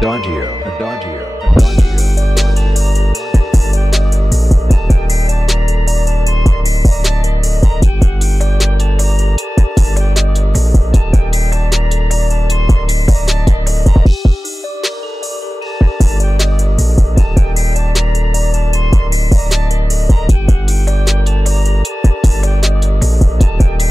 Adagio, Adagio, Adagio.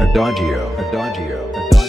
Adagio, Adagio, Adagio,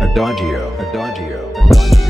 Adagio. Adagio. Adagio.